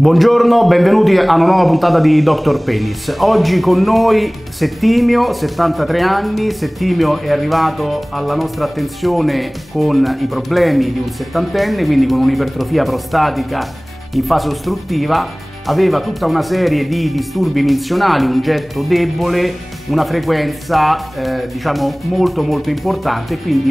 Buongiorno, benvenuti a una nuova puntata di Dr. Penis. Oggi con noi Settimio, 73 anni. Settimio è arrivato alla nostra attenzione con i problemi di un settantenne, quindi con un'ipertrofia prostatica in fase ostruttiva. Aveva tutta una serie di disturbi minzionali, un getto debole, una frequenza eh, diciamo molto molto importante quindi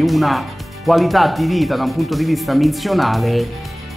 una qualità di vita da un punto di vista minzionale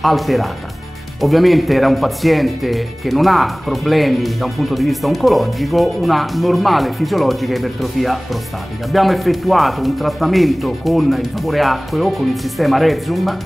alterata. Ovviamente era un paziente che non ha problemi da un punto di vista oncologico, una normale fisiologica ipertrofia prostatica. Abbiamo effettuato un trattamento con il vapore acqueo, con il sistema Rezum,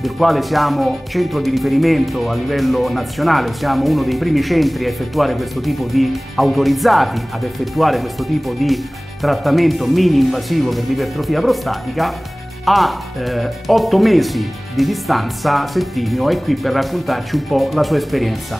del quale siamo centro di riferimento a livello nazionale, siamo uno dei primi centri a effettuare questo tipo di autorizzati ad effettuare questo tipo di trattamento mini invasivo per l'ipertrofia prostatica a eh, otto mesi di distanza Settimio è qui per raccontarci un po' la sua esperienza.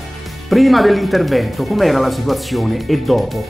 Prima dell'intervento com'era la situazione e dopo?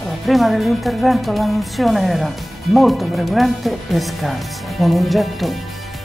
Allora, prima dell'intervento la menzione era molto frequente e scarsa, con un getto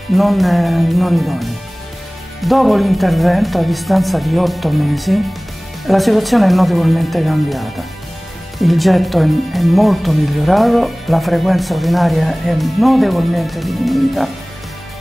non, eh, non idoneo. Dopo l'intervento, a distanza di otto mesi, la situazione è notevolmente cambiata il getto è, molto migliorato, la frequenza urinaria è notevolmente diminuita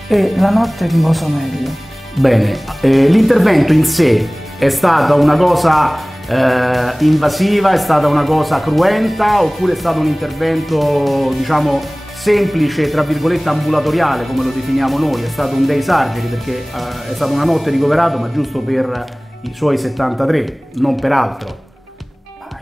e la notte riposo meglio. Bene, eh, l'intervento in sé è stata una cosa eh, invasiva, è stata una cosa cruenta oppure è stato un intervento diciamo semplice, tra virgolette ambulatoriale come lo definiamo noi, è stato un day surgery perché eh, è stata una notte ricoverato ma giusto per i suoi 73, non per altro.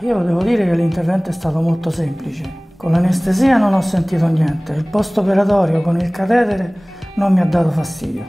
Io devo dire che l'intervento è stato molto semplice. Con l'anestesia non ho sentito niente, il post operatorio con il catetere non mi ha dato fastidio.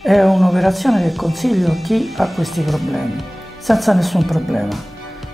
È un'operazione che consiglio a chi ha questi problemi, senza nessun problema,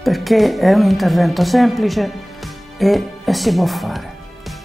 perché è un intervento semplice e, e si può fare.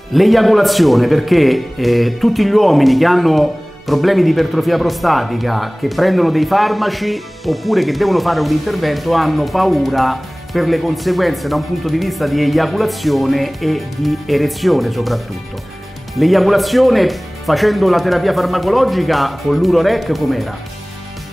L'eiaculazione, perché eh, tutti gli uomini che hanno problemi di ipertrofia prostatica, che prendono dei farmaci oppure che devono fare un intervento, hanno paura per le conseguenze da un punto di vista di eiaculazione e di erezione soprattutto. L'eiaculazione facendo la terapia farmacologica con l'Urorec com'era?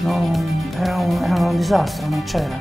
No, era un, era un disastro, non c'era.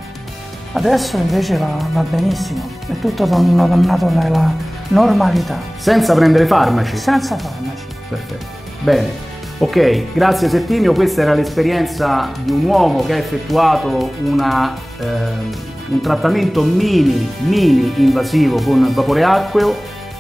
Adesso invece va, va, benissimo, è tutto tornato nella normalità. Senza prendere farmaci? Senza farmaci. Perfetto, bene. Ok, grazie Settimio, questa era l'esperienza di un uomo che ha effettuato una... Eh, un trattamento mini, mini invasivo con vapore acqueo.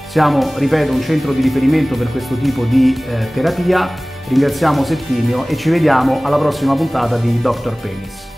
Siamo, ripeto, un centro di riferimento per questo tipo di eh, terapia. Ringraziamo Settimio e ci vediamo alla prossima puntata di Dr. Penis.